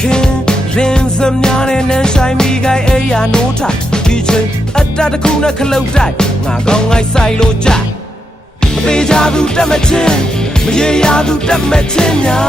ခင်လင်းစမြားနဲ့နန်းဆိုင်မိခိုင်အိယာနိုးထိုင်ဒီချိန်အတတခုနဲ့ခလုတ်တိုက်ငါကောင်းငိုက်ဆိုင်လို့ကြမသေးကြသူတက်မချင်းမရေရာသူတက်မချင်းညာ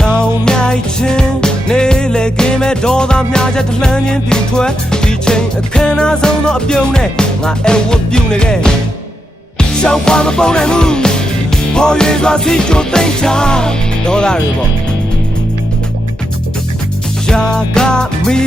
လောင်မြိုက်ချင်းနေလေကင်းမဲ့ဒေါသများချက်တလှမ်းချင်းပြူထွက်ဒီချိန်အခမ်းအနားဆုံးသောအပြုံးနဲ့ငါအဲဝတ်ပြုနေခဲ့ရှောင်းခွာမပုံနိုင်ဘူး ဟော်ရွေစွာစီချိုသိမ့်ချဒေါသတွေပေါ့ရှာကမီ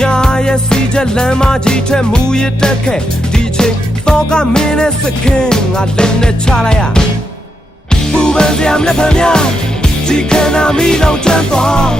ညာရဲ့စီချက်လမ်းမကြီးထွက်မူရတက်ခဲ့ဒီချိန်တော့ကမင်းနဲ့စခင်ငါလက်နဲ့ချလိုက်ရပူပန်စရာမလက်ဖန်များဒီခန္ဓာမီလောင်ကျွမ်းသွား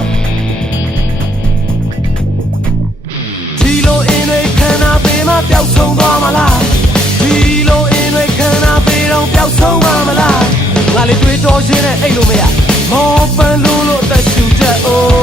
ဒီလိုအင်းတွေခန္ဓာပေမပျောက်ဆုံးသွားမလား ငါလေးတွေးတော်ရှင်းနဲ့အဲ့လိုမရမောပန်လို့လို့အသက်ရှူချက်အိုး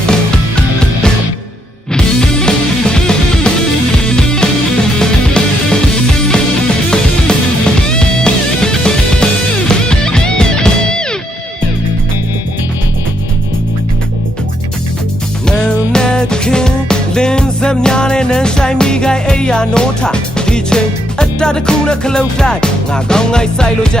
လင်းစက်များနဲ့နန်းဆိုင်မိခိုင်အိယာနိုးထဒီချိန်အတ္တတစ်ခုနဲ့ခလုတ်တိုက်ငါကောင်းငိုက်ဆိုင်လို့ကြ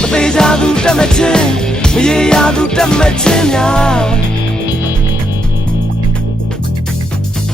မသေးကြသူတက်မချင်းမရေရာသူတက်မချင်းများ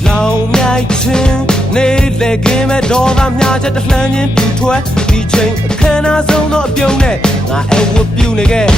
လောင်မြိုက်ချင်းနေလေကင်းမဲ့ဒေါသများချက်တလှမ်းချင်းပြူထွက်ဒီချိန်အခမ်းအနားဆုံးသောအပြုံးနဲ့ငါအဝတ်ပြုံးနေခဲ့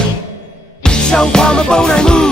ရှောင်းခွာမပုံနိုင်ဘူး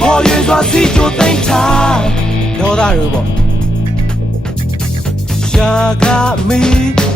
ဟော်ရွေစွာစီချိုသိမ့်ချ ဒေါသတွေပေါ့ရှာကမီ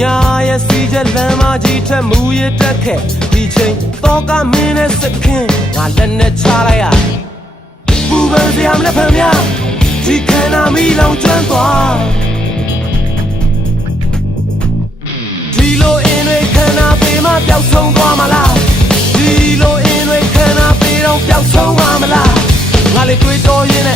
ညာရဲ့စီချက်လမ်းမကြီးထက်မူရတက်ခဲ့ဒီချိန်တော့ကမင်းနဲ့စခင်ငါလက်နဲ့ချလိုက်ရပူပန်စရာမလက်ဖန်များဒီခန္ဓာမီလောင်ကျွမ်းသွား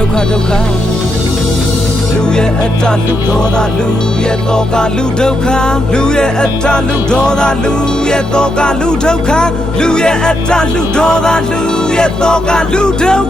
ဒုက္ခဒုက္ခလူရဲ့အတ္တလူဒေါသလူရဲ့တော့ကလူဒုက္ခလူရဲ့အတ္တလူဒေါသလူရဲ့တော့ကလူဒုက္ခလူရဲ့အတ္တလူဒေါသလူရဲ့တော့ကလူဒုက္ခ